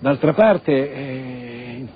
D'altra parte eh,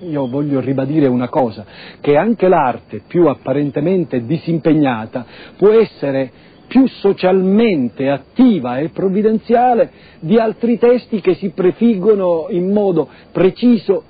io voglio ribadire una cosa, che anche l'arte più apparentemente disimpegnata può essere più socialmente attiva e provvidenziale di altri testi che si prefiggono in modo preciso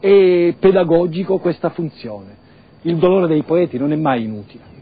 e pedagogico questa funzione. Il dolore dei poeti non è mai inutile.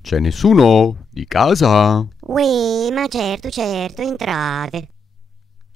C'è nessuno di casa? Ui, ma certo, certo, entrate.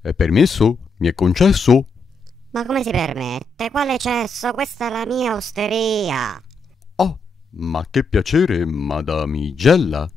È permesso? Mi è concesso? Ma come si permette? Quale cesso? Questa è la mia osteria. Oh, ma che piacere, madamigella.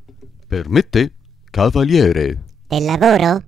Permette, cavaliere. Del lavoro?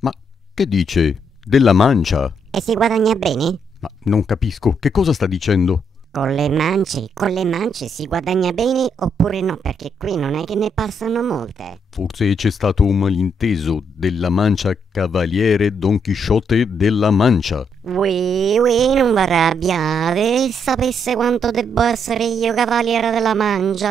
Ma che dice? Della mancia? E si guadagna bene? Ma non capisco, che cosa sta dicendo? Con le mance, con le mance si guadagna bene oppure no? Perché qui non è che ne passano molte. Forse c'è stato un malinteso della mancia cavaliere Don Chisciotte della Mancia. Ui, ui, non vi arrabbiate. Sapesse quanto devo essere io cavaliere della Mancia,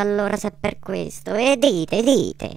allora se per questo. E dite, dite.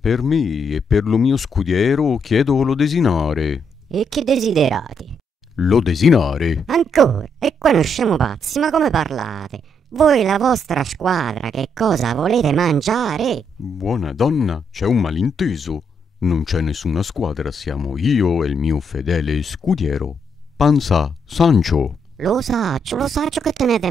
Per me e per lo mio scudiero chiedo lo desinare. E che desiderate? Lo desinare? Ancora? E qua non siamo pazzi, ma come parlate? Voi la vostra squadra che cosa volete mangiare? Buona donna, c'è un malinteso. Non c'è nessuna squadra, siamo io e il mio fedele scudiero. Panza Sancio. Lo saccio, lo saccio che tenete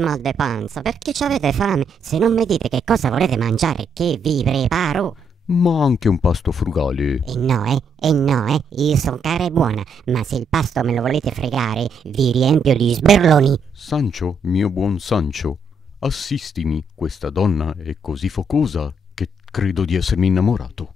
mal de panza, perché ci avete fame. Se non mi dite che cosa volete mangiare, che vi preparo. Ma anche un pasto frugale. E no, eh, e no, eh, io sono cara e buona, ma se il pasto me lo volete fregare, vi riempio di sberloni. Sancio, mio buon Sancio, assistimi, questa donna è così focosa che credo di essermi innamorato.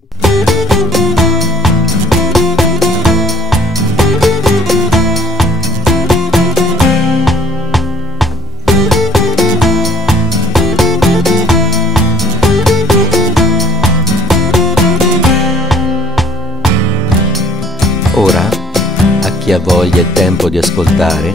Chi ha voglia e tempo di ascoltare,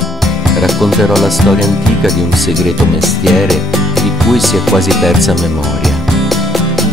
racconterò la storia antica di un segreto mestiere di cui si è quasi persa memoria.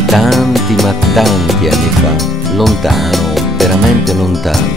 Tanti ma tanti anni fa, lontano, veramente lontano,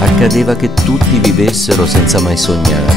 accadeva che tutti vivessero senza mai sognare,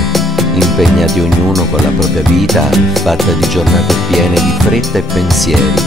impegnati ognuno con la propria vita fatta di giornate piene di fretta e pensieri,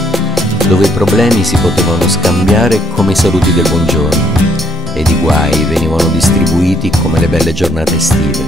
dove i problemi si potevano scambiare come i saluti del buongiorno ed i guai venivano distribuiti come le belle giornate estive.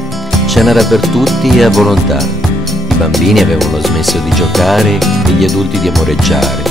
Ce n'era per tutti e a volontà. I bambini avevano smesso di giocare e gli adulti di amoreggiare.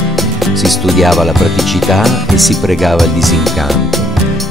Si studiava la praticità e si pregava il disincanto.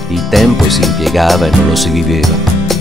Il tempo si impiegava e non lo si viveva.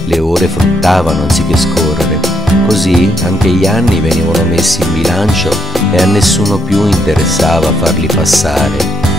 Le ore fruttavano anziché scorrere. Così anche gli anni venivano messi in bilancio e a nessuno più interessava farli passare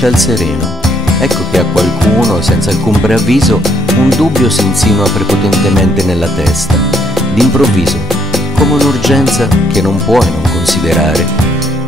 a ciel sereno, ecco che a qualcuno, senza alcun preavviso, un dubbio si insinua prepotentemente nella testa. D'improvviso, come un'urgenza che non puoi non considerare,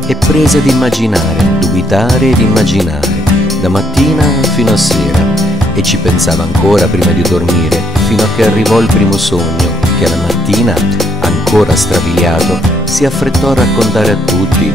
e prese ad immaginare, dubitare ed immaginare, da mattina fino a sera, e ci pensava ancora prima di dormire, fino a che arrivò il primo sogno, che alla mattina, ancora strabiliato, si affrettò a raccontare a tutti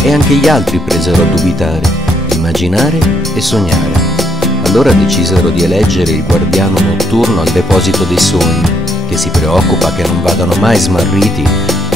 e anche gli altri presero a dubitare, immaginare e sognare. Allora decisero di eleggere il guardiano notturno al deposito dei sogni, che si preoccupa che non vadano mai smarriti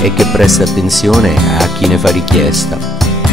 e che presta attenzione a chi ne fa richiesta,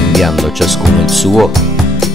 inviando ciascuno il suo,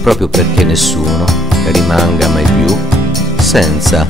proprio perché nessuno rimanga mai più senza.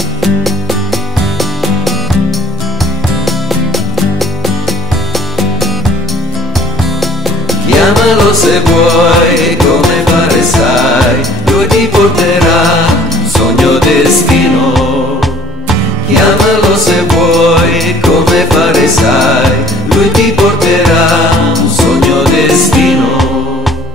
Chiamalo se vuoi, come fare sai, lui ti porterà,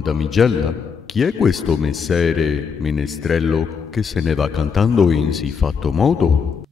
Dite, madamigella, chi è questo messere menestrello che se ne va cantando in sì fatto modo?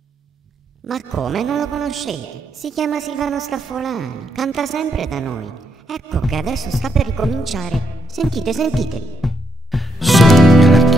Ma come non lo conoscete? Si chiama Silvano Scaffolani, canta sempre da noi. Ecco che adesso sta per ricominciare. Sentite, sentite.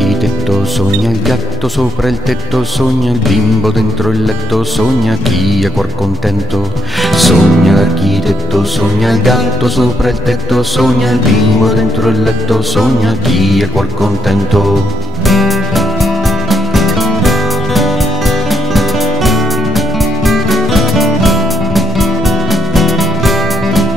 L'architetto, sogna il gatto sopra il tetto, sogna il bimbo dentro il letto, sogna chi è cuor contento. Sogna l'architetto, sogna il gatto sopra il tetto, sogna il bimbo dentro il letto, sogna chi è cuor contento.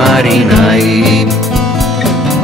Marinai.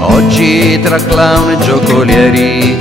Oggi tra clown e giocolieri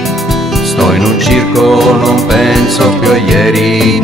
sto in un circo, non penso più a ieri.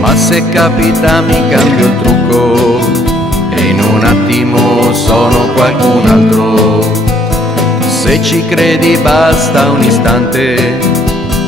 Ma se capita mi cambio il trucco e in un attimo sono qualcun altro. Se ci credi basta un istante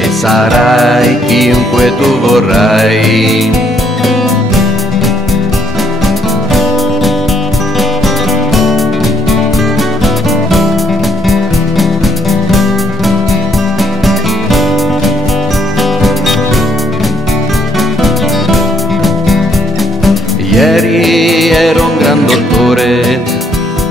e sarai chiunque tu vorrai.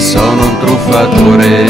Sono un truffatore,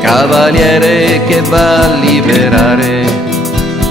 cavaliere che va a liberare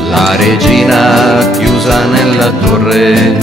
la regina chiusa nella torre.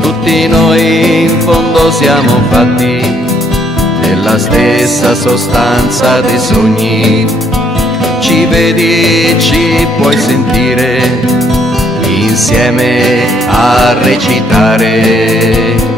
Tutti noi in fondo siamo fatti della stessa sostanza dei sogni. Ci vedi, ci puoi sentire insieme a recitare.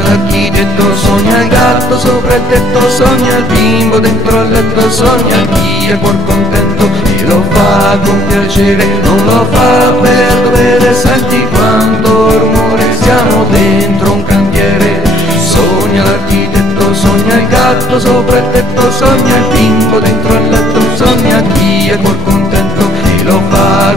Sogna l'architetto, sogna il gatto sopra il tetto, sogna il bimbo dentro il letto, sogna chi è cuor contento e lo fa con piacere, non lo fa per dovere, senti quanto rumore, siamo dentro un cantiere. Sogna l'architetto, sogna il gatto sopra il tetto, sogna il bimbo dentro il letto, sogna chi è cuor contento e lo fa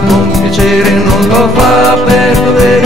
con piacere, non lo fa per dovere,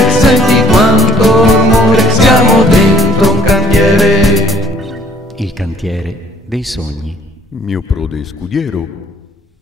cantiere. Dei sogni. Mio prode scudiero,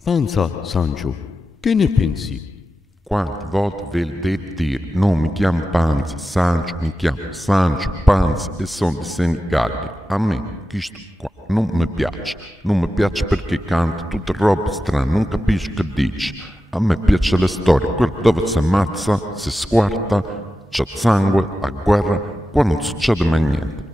Panza Sancho, che ne pensi? Quante volte ve l'ho detto dire, non mi chiamo Panza, Sancho, mi chiamo Sancho Panza e sono di Senigallia. A me questo qua non mi piace, non mi piace perché canta tutte robe strane, non capisco che dice. A me piace la storia, quella dove si ammazza, si squarta, c'è sangue, a guerra, qua non succede mai niente,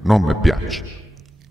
non mi piace.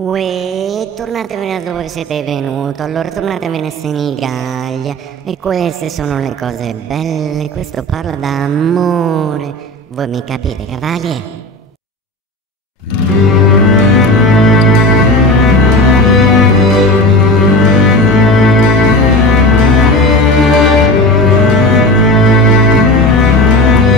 Uè, tornatevene da dove siete venuti, allora tornatevene a Senigallia. E queste sono le cose belle, questo parla d'amore. Voi mi capite, cavaliere?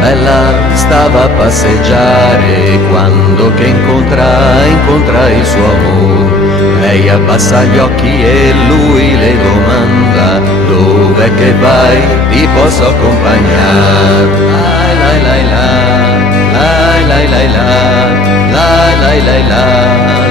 Bella stava passando passeggiare quando che incontra, incontra il suo amore. Lei abbassa gli occhi e lui le domanda dove che vai, ti posso accompagnare. Lai lai lai la, lai lai lai la, lai lai lai la,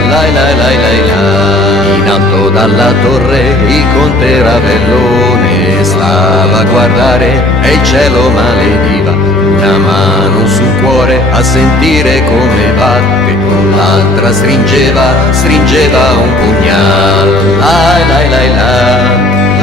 lai lai lai lai la. In alto dalla torre il conte Ravellone stava a guardare e il cielo malediva una mano sul cuore a sentire come batte, con l'altra stringeva, stringeva un pugnal. Lai lai lai la,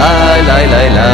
lai lai lai la,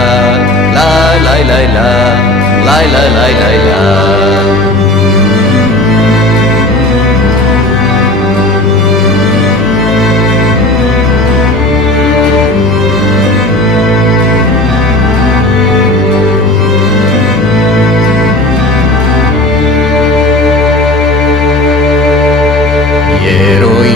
lai lai lai la, lai lai lai lai la.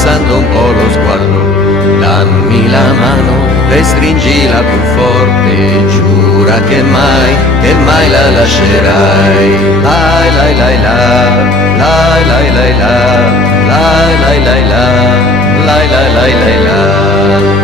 Alzando un po' lo sguardo. Dammi la mano e stringila più forte, giura che mai, che mai la lascerai. Lai lai lai la, lai lai lai la, lai lai lai la, lai lai lai lai la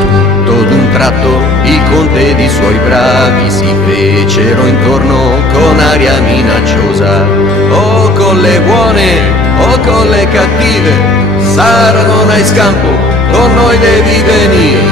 tutto d'un tratto il conte ed i suoi bravi si fecero intorno con aria minacciosa. O con le buone o con le cattive, Sara non hai scampo, con noi devi venire.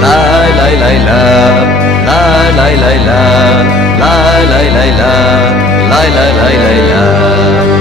Lai lai lai la, lai la, lai la, lai lai la.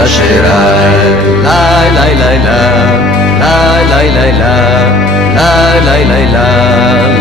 La lascerai. Lai lai lai la, lai lai lai la, lai lai lai la,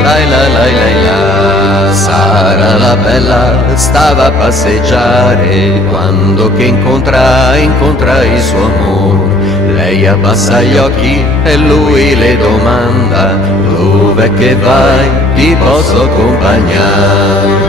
lai lai lai lai la. Sara la bella stava a passeggiare quando che incontra, incontra il suo amore. Lei abbassa gli occhi e lui le domanda dove che vai, ti posso accompagnare.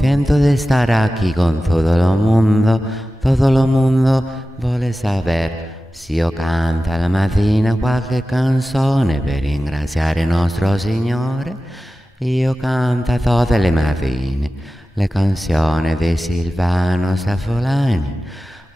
Contento de estar aquí con todo el mundo. Todo el mundo vuole saber se io canta la mattina qualche canzone per ringraziare il nostro Signore. Io canto tutte le mattine le canzoni di Silvano Saffolani.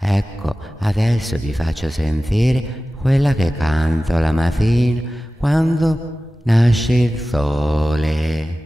Ecco, adesso vi faccio sentire quella che canto la mattina quando nasce il sole.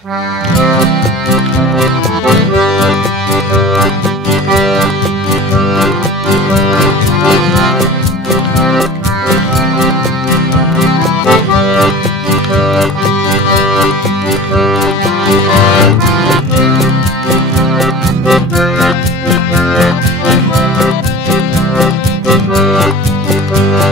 Thank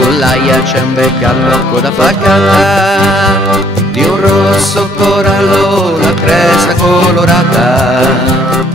sull'aia c'è un bel gallocco da far di un rosso corallo la cresta colorata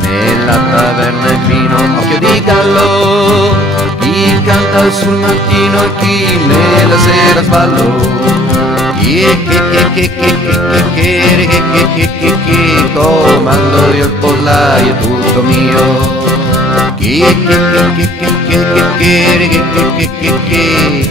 nella taverna in vino occhio di gallo chi canta sul mattino e chi nella sera sballo che comando io il pollaio tutto mio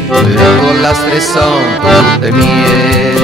Luego las tres son de mie,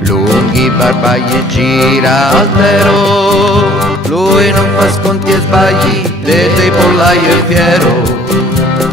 Lunghi barbagli e gira altero Lui non fa sconti e sbagli Dete pollaio e fiero.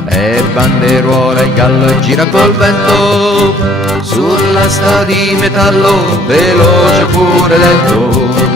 E banderuola e gallo e gira col vento. Sulla sta di metallo Veloce pure lento.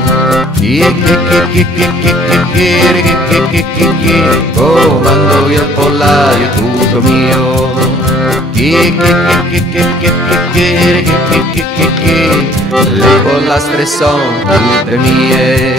Comando io al pollaio tutto mio Le pollastre sono tutte mie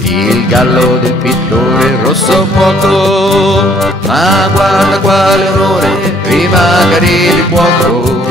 Il gallo del pittore rosso fuoco Ma guarda quale onore prima cari il fuoco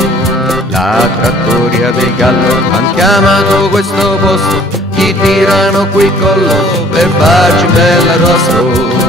La trattoria del gallo han chiamato questo posto ti tirano qui collo per farci bella rosso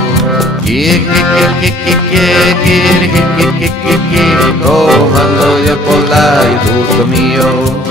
Comando io il pollaio tutto mio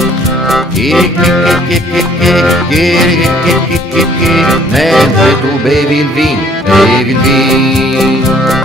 Mentre tu bevi il vino, bevi il vino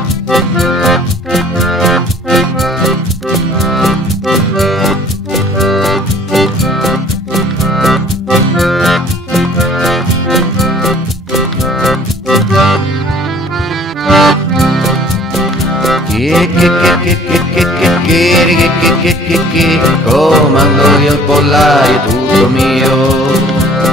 comando io il pollaio tutto mio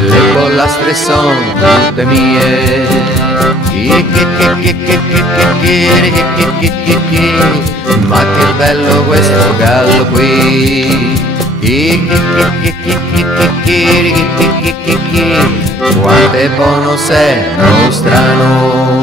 le pollastre son tutte mie ma che bello questo gallo qui quanto è buono sei nostrano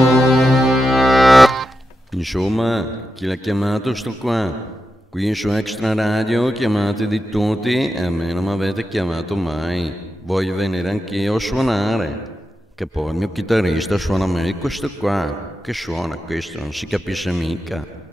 Insomma, chi l'ha chiamato sto qua? Qui su Extra Radio chiamate di tutti e a me non mi avete chiamato mai. Voglio venire anch'io a suonare. Che poi il mio chitarrista suona meglio questo qua. Che suona questo? Non si capisce mica.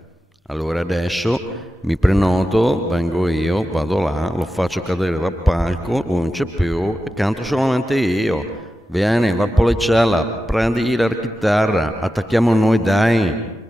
Allora adesso mi prenoto, vengo io, vado là, lo faccio cadere dal palco, non c'è più e canto solamente io. Vieni, va Policella, prendi la chitarra, attacchiamo noi dai.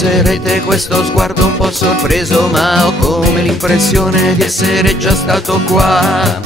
Scuserete questo sguardo un po' sorpreso ma ho come l'impressione di essere già stato qua.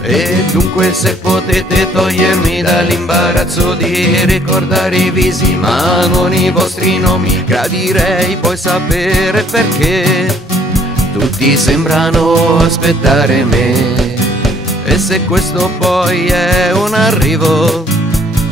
E dunque se potete togliermi dall'imbarazzo di ricordare i visi ma non i vostri nomi gradirei poi sapere perché. Tutti sembrano aspettare me. E se questo poi è un arrivo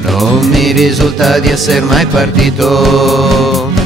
non mi risulta di essere mai partito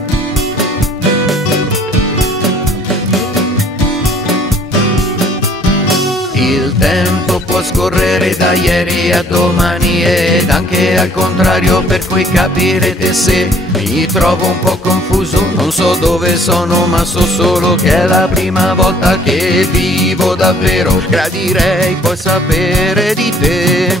scorrere da ieri a domani ed anche al contrario per cui capirete se mi trovo un po' confuso non so dove sono ma so solo che è la prima volta che vivo davvero. Gradirei poi sapere di te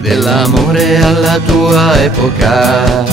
dell'amore alla tua epoca.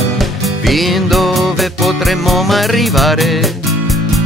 Fin dove potremmo mai arrivare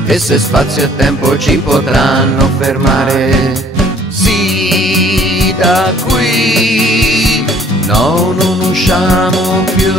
e se spazio e tempo ci potranno fermare da qui, no non usciamo più,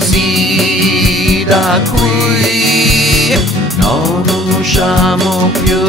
sì da qui, no non usciamo più.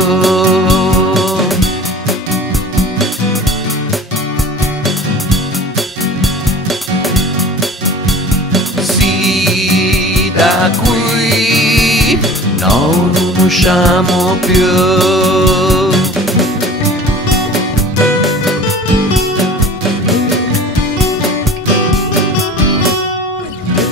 Da qui, no non usciamo più.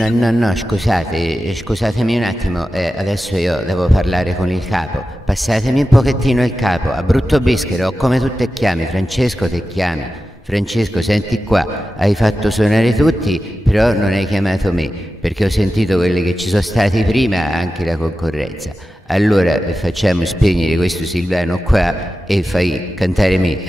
No, no, no, scusate, scusatemi un attimo, eh, adesso io devo parlare con il capo. Passatemi un pochettino il capo, a brutto bischero, come tu te chiami, Francesco te chiami. Francesco, senti qua, hai fatto suonare tutti, però non hai chiamato me, perché ho sentito quelli che ci sono stati prima, anche la concorrenza. Allora eh, facciamo spegnere questo Silvano qua e fai cantare me,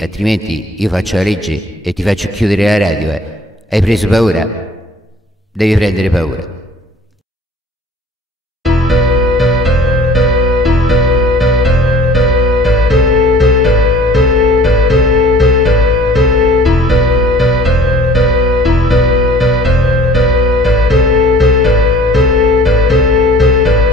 altrimenti io faccio la legge e ti faccio chiudere la radio, eh. Hai preso paura? Devi prendere paura.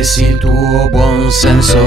Avessi il tuo buon senso,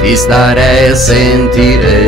ti starei a sentire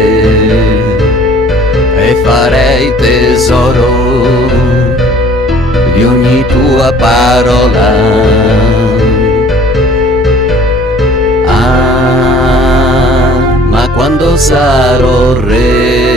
e farei tesoro di ogni tua parola. Ah, ma quando sarò re,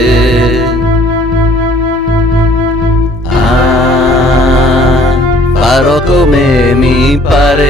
farò come mi pare.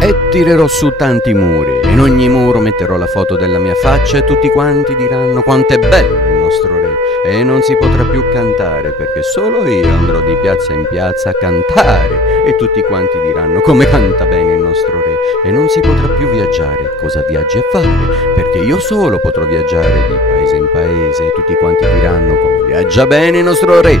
E tirerò su tanti muri, in ogni muro metterò la foto della mia faccia e tutti quanti diranno quanto è bello il nostro. E non si potrà più cantare perché solo io andrò di piazza in piazza a cantare e tutti quanti diranno come canta bene il nostro re. E non si potrà più viaggiare. Cosa viaggi a fare? Perché io solo potrò viaggiare di paese in paese e tutti quanti diranno come viaggia bene il nostro re.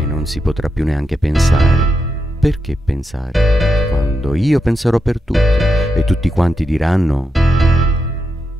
E non si potrà più neanche pensare. Perché pensare? Quando io penserò per tutti e tutti quanti diranno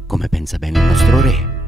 come pensa bene il nostro re.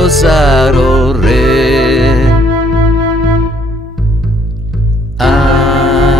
Ma quando sarò re, ah,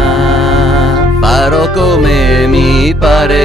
farò come mi pare.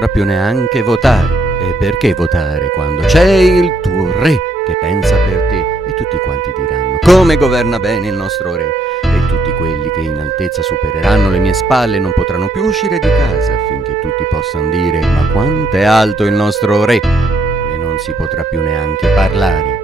potrà più neanche votare. E perché votare quando c'è il tuo re che pensa per te? E tutti quanti diranno come governa bene il nostro re. E tutti quelli che in altezza supereranno le mie spalle non potranno più uscire di casa affinché tutti possano dire ma quanto è alto il nostro re. E non si potrà più neanche parlare.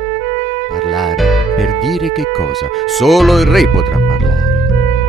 Parlare per dire che cosa? Solo il re potrà parlare.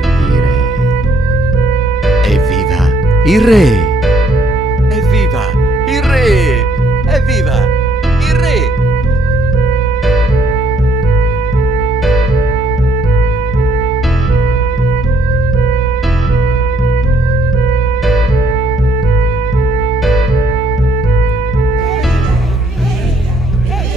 Per dire Evviva il re! Evviva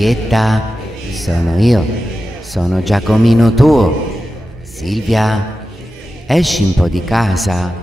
Silvietta, sono io, sono Giacomino tuo. Silvia, esci un po' di casa.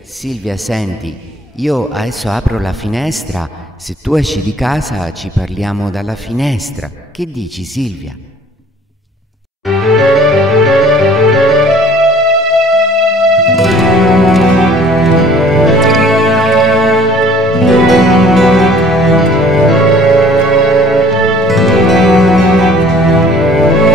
Silvia, senti, io adesso apro la finestra, se tu esci di casa ci parliamo dalla finestra. Che dici Silvia?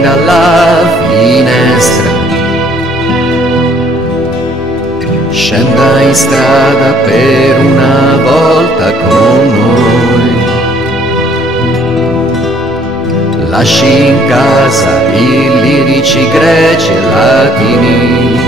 dalla finestra. Scenda in strada per una volta con noi. Lasci in casa i lirici greci e latini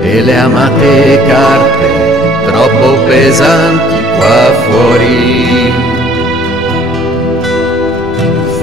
e le amate carte troppo pesanti qua fuori.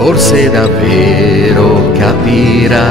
Forse davvero capirà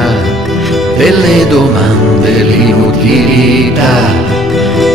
delle domande l'inutilità.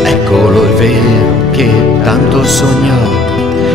Eccolo il vero che tanto sognò,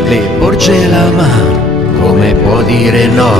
le porge la mano, come può dire no?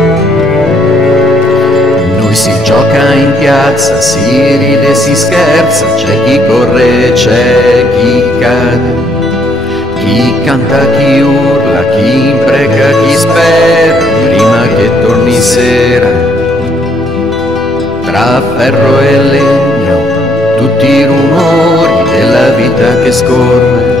Ferro e legno, tutti i rumori della vita che scorre.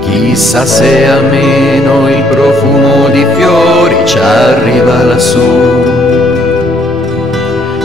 Chissà se almeno il profumo di fiori ci arriva lassù.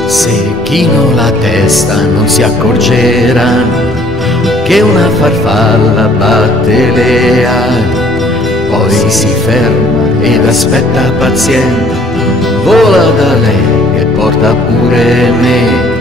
Se chino la testa non si accorgeranno che una farfalla batte le ali, poi si ferma ed aspetta paziente, vola da lei porta pure me.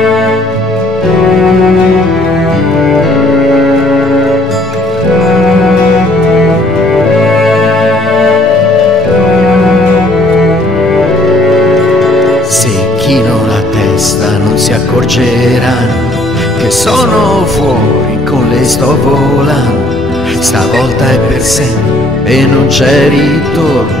accorgeranno che sono fuori con lei sto volando, stavolta è per sempre e non c'è ritorno,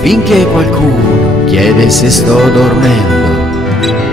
finché qualcuno chiede se sto dormendo.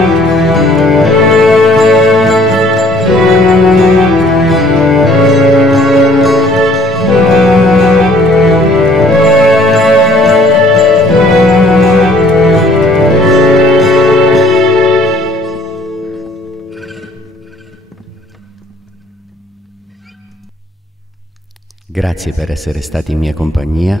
Grazie per essere stati in mia compagnia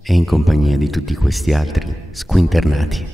e in compagnia di tutti questi altri squinternati.